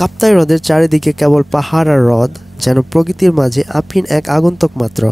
কাপ্তাই হ্রদের চারিদিকে কেবল পাহাড় আর হ্রদ, যেন প্রকৃতির মাঝে আফিন এক আগন্তক মাত্র।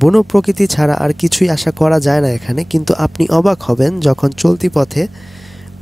বন প্রকৃতি ছাড়া আর কিছুই আশা করা যায় না এখানে, কিন্তু আপনি অবাক হবেন যখন চলতি পথে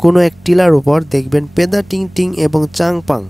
কোনো এক টিলার উপর দেখবেন পেদা টিং টিং এবং চাং পাং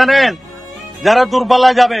জানেন? যারা দূরপাল্লায় যাবে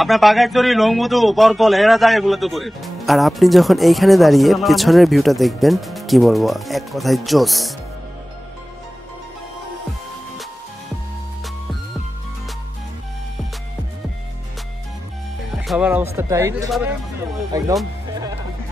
আপনার বাঘাইচুরি লংমধু বরতল এরা যায় এগুলো তো করে। আর আপনি যখন এইখানে দাঁড়িয়ে পেছনের ভিউটা দেখবেন কি বলব? এক কথায় জোস সবার অবস্থা টাইট একদম।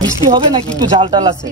মিষ্টি হবে নাকি একটু ঝাল টাল আছে?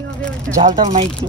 ঝাল টাল নাই একটু।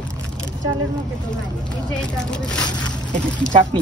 চালের মধ্যে তো নাই। এই যে এটা এটা কি চাটনি।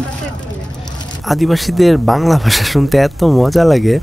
আদিবাসীদের বাংলা ভাষা শুনতে এত মজা লাগে।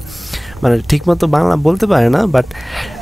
মানে ঠিকমতো বাংলা বলতে পারে না বাট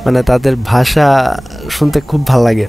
মানে তাদের ভাষা শুনতে খুব ভালো লাগে।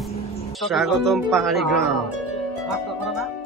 স্বাগতম পাহাড়ি গ্রাম।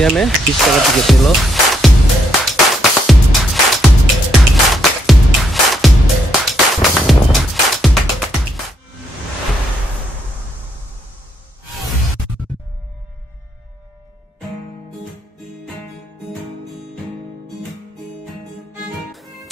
মিউজিয়ামে বিশ টাকা টিকিট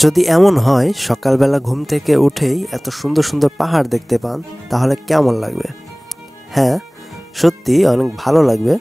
যদি এমন হয়, সকালবেলা ঘুম থেকে উঠেই এত সুন্দর সুন্দর পাহাড় দেখতে পান, তাহলে কেমন লাগবে? হ্যাঁ সত্যি অনেক ভালো লাগবে।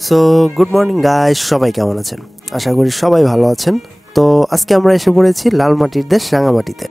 সো গুড মর্নিং গাইস সবাই কেমন আছেন? আশা করি সবাই ভালো আছেন। তো, আজকে আমরা এসে পড়েছি লালমাটির দেশ রাঙামাটিতে।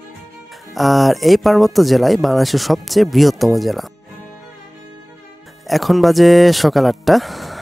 আর এই পার্বত্য জেলায় বাংলাদেশের সবচেয়ে বৃহত্তম জেলা। এখন বাজে সকাল আটটা।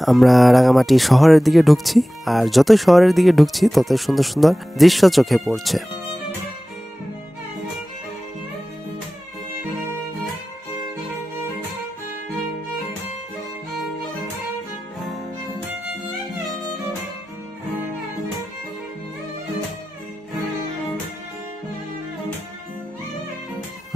আমরা রাঙামাটি শহরের দিকে ঢুকছি। আর যতই শহরের দিকে ঢুকছি, ততই সুন্দর সুন্দর দৃশ্য চোখে পড়ছে।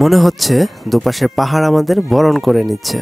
মনে হচ্ছে দুপাশের পাহাড় আমাদের বরণ করে নিচ্ছে।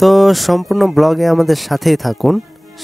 তো সম্পূর্ণ ব্লগে আমাদের সাথেই থাকুন।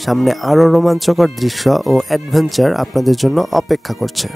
সামনে আরও রোমাঞ্চকর দৃশ্য ও অ্যাডভেঞ্চার আপনাদের জন্য অপেক্ষা করছে।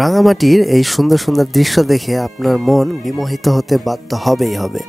রাঙামাটির এই সুন্দর সুন্দর দৃশ্য দেখে আপনার মন বিমোহিত হতে বাধ্য হবেই হবে।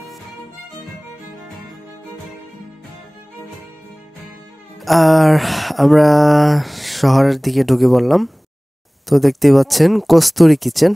আর আমরা শহরের দিকে ঢুকে পড়লাম। তো দেখতেই পাচ্ছেন, কস্তুরি কিচেন।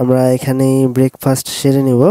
আমরা এখানেই ব্রেকফাস্ট সেরে নিব।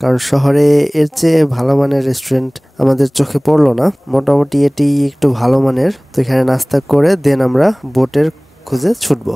কারণ শহরে এর চেয়ে ভালো মানের রেস্টুরেন্ট আমাদের চোখে পড়ল না। মোটামুটি এটি একটু ভালো মানের। তো এখানে নাস্তা করে দেন আমরা বোটের খুঁজে ছুটব।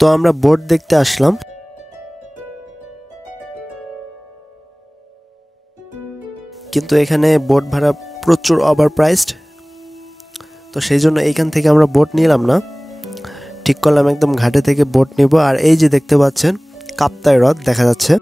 তো আমরা বোট দেখতে আসলাম। কিন্তু এখানে বোট ভাড়া প্রচুর ওভার প্রাইসড তো সেই জন্য এইখান থেকে আমরা বোট নিলাম না। ঠিক করলাম একদম ঘাটে থেকে বোট নিব। আর এই যে দেখতে পাচ্ছেন কাপ্তায় হ্রদ দেখা যাচ্ছে।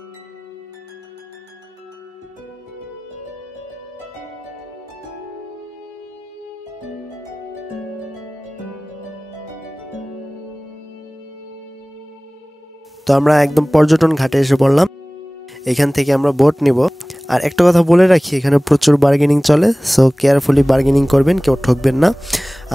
তো আমরা একদম পর্যটন ঘাটে এসে পড়লাম। এখান থেকে আমরা বোট নিব। আর একটা কথা বলে রাখি, এখানে প্রচুর বার্গেনিং চলে সো কেয়ারফুলি বার্গেনিং করবেন, কেউ ঠকবেন না।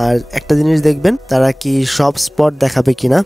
আর একটা জিনিস দেখবেন, তারা কি সব স্পট দেখাবে কিনা,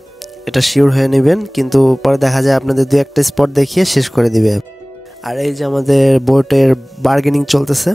এটা শিওর হয়ে নেবেন, কিন্তু পরে দেখা যায় আপনাদের দু একটা স্পট দেখিয়ে শেষ করে দিবে। আর এই যে আমাদের বোটের বার্গেনিং চলতেছে।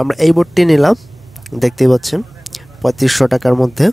আমরা এই বোটটি নিলাম, দেখতেই পাচ্ছেন। পঁয়ত্রিশশো টাকার মধ্যে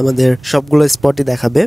আমাদের সবগুলো স্পটই দেখাবে।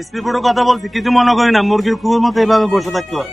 এসপি পুরো কথা বলছি কিছু মনে করি না মুরগির কুকুর মতো এইভাবে বসে থাকতে হয়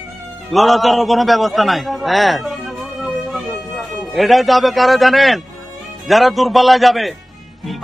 লড়াচড়ার কোনো ব্যবস্থা নাই। হ্যাঁ। এটা যাবে কারা জানেন যারা দূরপাল্লায় যাবে।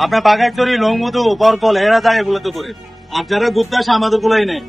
আপনার বাগাইচুরি লংমধু বরতল হেরা যায় এগুলো তো করে। আর যারা ঘুরতে আসে আমাদের গুলোই নেই।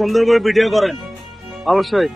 সুন্দর করে ভিডিও করেন। অবশ্যই।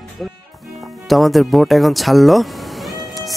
তো আমাদের বোট এখন ছাড়লো।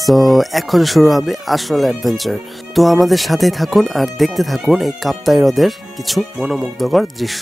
সো এখন শুরু হবে আসল অ্যাডভেঞ্চার তো আমাদের সাথেই থাকুন আর দেখতে থাকুন এই কাপ্তাই হ্রদের কিছু মনোমুগ্ধকর দৃশ্য।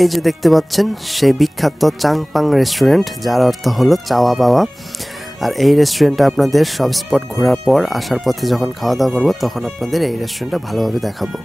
এই যে দেখতে পাচ্ছেন, সেই বিখ্যাত চাংপাং রেস্টুরেন্ট যার অর্থ হলো চাওয়া পাওয়া। আর এই রেস্টুরেন্টটা আপনাদের সব স্পট ঘোরার পর, আসার পথে যখন খাওয়া দাওয়া করব, তখন আপনাদের এই রেস্টুরেন্টটা ভালোভাবে দেখাবো।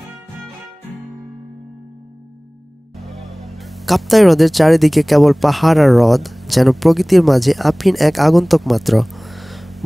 কাপ্তাই হ্রদের চারিদিকে কেবল পাহাড় আর হ্রদ, যেন প্রকৃতির মাঝে আফিন এক আগন্তুক মাত্র।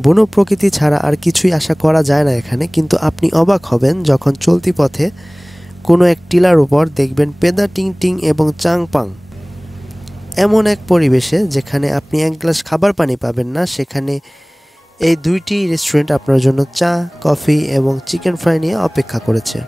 বন প্রকৃতি ছাড়া আর কিছুই আশা করা যায় না এখানে, কিন্তু আপনি অবাক হবেন যখন চলতি পথে কোনো এক টিলার উপর দেখবেন পেদা টিং টিং এবং চাংপাং এমন এক পরিবেশে যেখানে আপনি এক গ্লাস খাবার পানি পাবেন না, সেখানে এই দুইটি রেস্টুরেন্ট আপনার জন্য চা, কফি এবং চিকেন ফ্রাই নিয়ে অপেক্ষা করেছে।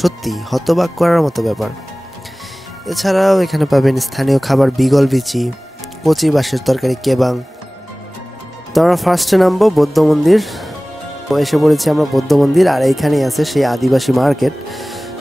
সত্যি, হতবাক করার মতো ব্যাপার। এছাড়াও এখানে পাবেন স্থানীয় খাবার বিগল বিচি, কচি বাঁশের তরকারি কেবাং। তো আমরা ফার্স্টে নামবো, বৌদ্ধ মন্দির। এসে পড়েছি আমরা বৌদ্ধ মন্দির, আর এইখানেই আছে সেই আদিবাসী মার্কেট।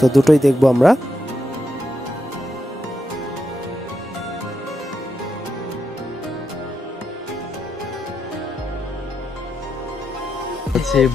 তো দুটোই দেখব আমরা।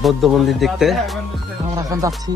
বৌদ্ধ মন্দির দেখতে। আমরা এখন যাচ্ছি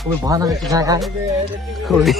খুবই ভয়ানক একটা জায়গায়। খুবই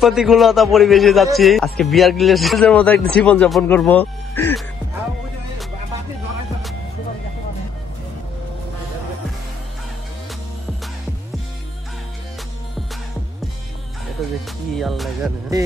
প্রতিকূলতা পরিবেশে যাচ্ছি। আজকে বিয়ার গ্রিলের মতো একটা জীবন যাপন করব।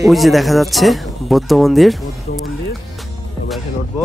ওই যে দেখা যাচ্ছে বৌদ্ধ মন্দির। বৌদ্ধ মন্দির। আমরা এখানে উঠবো।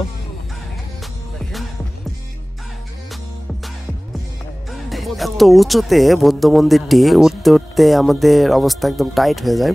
এত উঁচুতে বৌদ্ধ মন্দিরটি উঠতে উঠতে আমাদের অবস্থা একদম টাইট হয়ে যায়।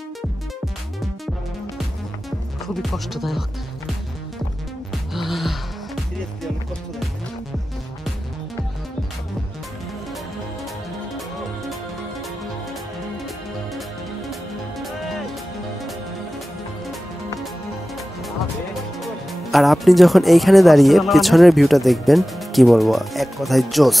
আর আপনি যখন এইখানে দাঁড়িয়ে পেছনের ভিউটা দেখবেন, কি বলব, এক কথায় জোস।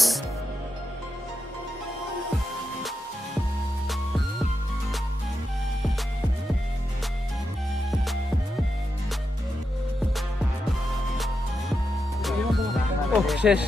শেষ।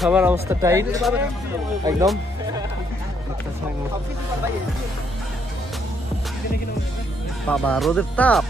সবার অবস্থা টাইট। একদম। বাবা, রোদের তাপ।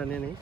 ভিউটা নিয়ে নেই।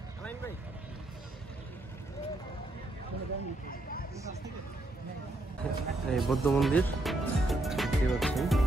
এই বৌদ্ধ মন্দির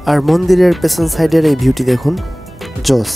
আর মন্দিরের পেছন সাইডের এই ভিউটি দেখুন জোস।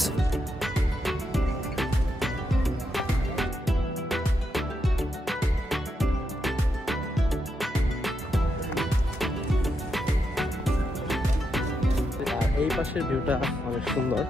এই পাশের ভিউটা অনেক সুন্দর।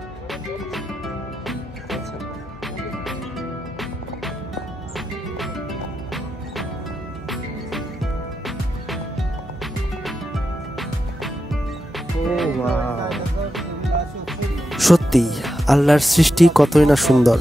সত্যি আল্লাহর সৃষ্টি কতই না সুন্দর।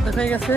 অর্ধেক হয়ে গেছে।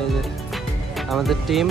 এই যে আমাদের টিম।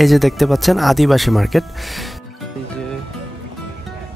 এই যে দেখতে পাচ্ছেন আদিবাসী মার্কেট। এই যে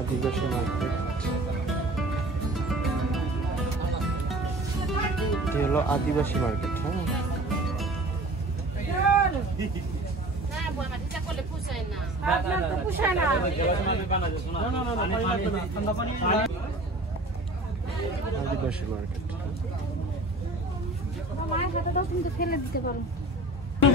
আদিবাসী মার্কেট। এটি হলো আদিবাসী মার্কেট।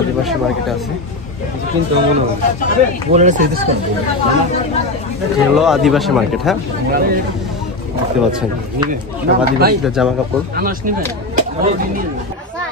আদিবাসী মার্কেটে আছি। কিন্তু মনে হয় হলো আদিবাসী মার্কেট হ্যাঁ? দেখতে পাচ্ছেন। সব আদিবাসীদের জামা কাপড়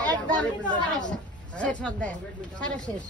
একদম। শেষ হবে সাড়ে শেষ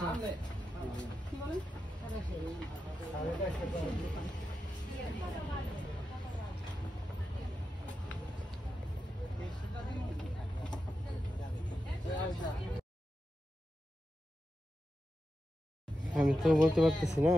আমি তো বলতে পারতেছি না।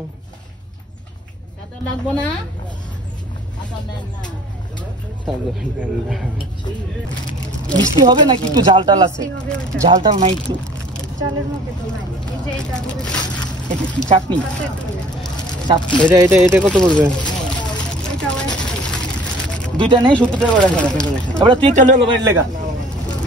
লাগবো না। মিষ্টি হবে নাকি একটু ঝাল টাল আছে ঝাল টাল নাই একটু। চালের মধ্যে তো নাই। এই যে হবে এটা কি চাটনি। চাটনি। এটা এটা এটা কত পড়বে? দুইটা নেই সত্তর টাকা করে এবার তুই একটা লো বাড়ির লেখা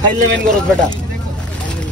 খাইলে মেন করত বেটা।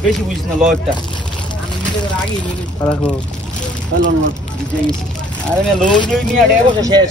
বেশি বুঝিস না ল একটা রাখো আরে না লো নিয়ে আটে বসে শেষ।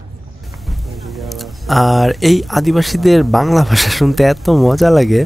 আর এই আদিবাসীদের বাংলা ভাষা শুনতে এত মজা লাগে।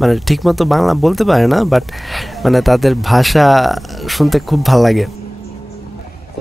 মানে ঠিকমতো বাংলা বলতে পারে না বাট মানে তাদের ভাষা শুনতে খুব ভালো লাগে।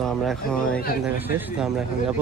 তো আমরা এখন এখান থেকে শেষ তো আমরা এখন যাব।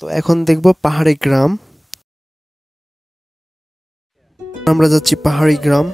তো এখন দেখব পাহাড়ি গ্রাম। আমরা যাচ্ছি পাহাড়ি গ্রাম।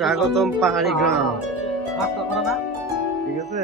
স্বাগতম পাহাড়ি গ্রাম। ঠিক আছে?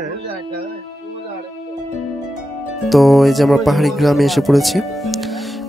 তো এই যে আমরা পাহাড়ি গ্রামে এসে পড়েছি।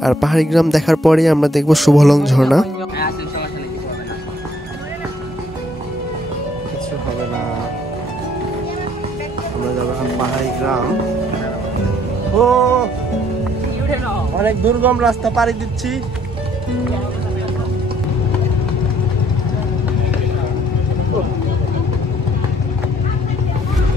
আর পাহাড়ি গ্রাম দেখার পরেই আমরা দেখব শুভলং ঝর্ণা। আমরা যাব পাহাড়ি গ্রাম। ও, অনেক দুর্গম রাস্তা পাড়ি দিচ্ছি।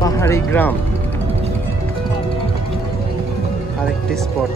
পাহাড়ি গ্রাম। আরেকটি স্পট।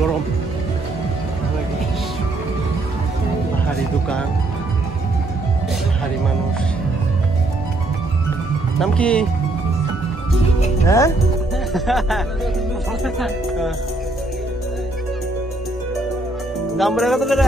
প্রচুর গরম পাহাড়ি দোকান পাহাড়ি মানুষ নাম কি হ্যাঁ দাম বলে কত করে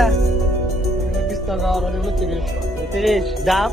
তিরিশ দাম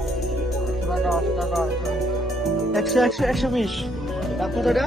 একশো একশো একশো বিশ দাম কত এটা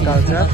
পাহাড়ি সব কালচার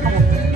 পাহাড়ি গ্রাম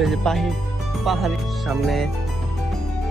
এই যে পাহি পাহাড়ির সামনে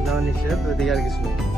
যাওয়া নিষেধ ওইদিকে আর কিছু নেই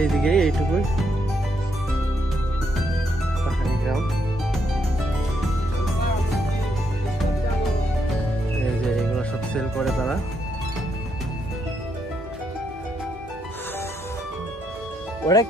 এইদিকে, এইটুকুই। সব সেল করে তারা।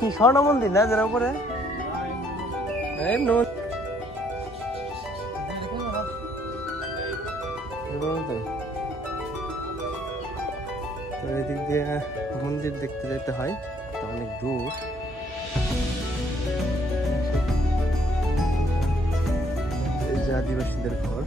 কি স্বর্ণ মন্দির না এদিক দিয়ে মন্দির দেখতে যেতে হয়। অনেক দূর। এই যে আদিবাসীদের ঘর।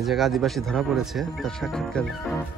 এই জায়গা আদিবাসী ধরা পড়েছে তার সাক্ষাৎকার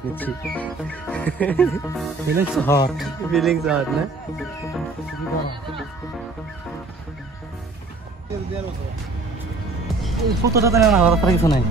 নিচ্ছি। ফিলিংস হট ফিলিংস আর না? ফটোটা না কিছু নাই।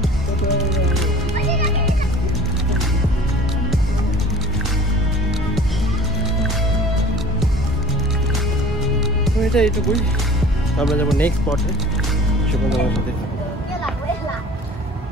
এটা এইটুকুই। আমরা যাব নেক্সট স্পটে সুগন্ধ আমার সাথে।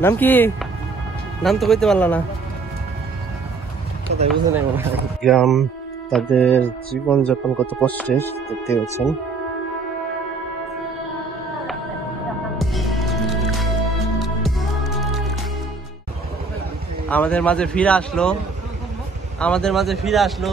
নাম কি? নাম তো কইতে পারলা না। কোথায় বুঝে নাই মনে গ্রাম তাদের জীবনযাপন কত কষ্টের দেখতে পাচ্ছেন। আমাদের মাঝে ফিরে আসলো। আমাদের মাঝে ফিরে আসলো।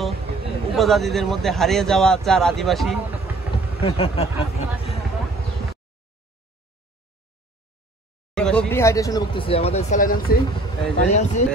উপজাতিদের মধ্যে হারিয়ে যাওয়া চার আদিবাসী।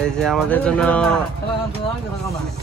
এই যে আমাদের জন্য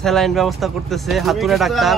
স্যালাইন ব্যবস্থা করতেছে হাতুড়ে ডাক্তার।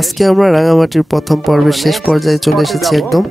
আজকে আমরা রাঙামাটির প্রথম পর্বের শেষ পর্যায়ে চলে এসেছি একদম।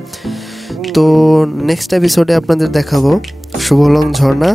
তো নেক্সট এপিসোডে আপনাদের দেখাবো। শুভলং ঝর্ণা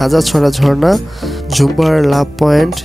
হাজার হাজারছড়া ঝর্ণা ঝুম্বার লাভ পয়েন্ট।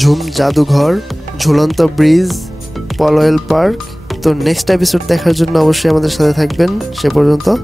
ঝুম জাদুঘর, ঝুলন্ত ব্রিজ, পলয়েল পার্ক। তো নেক্সট এপিসোড দেখার জন্য অবশ্যই আমাদের সাথে থাকবেন। সে পর্যন্ত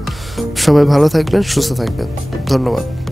সবাই ভালো থাকবেন, সুস্থ থাকবেন। ধন্যবাদ।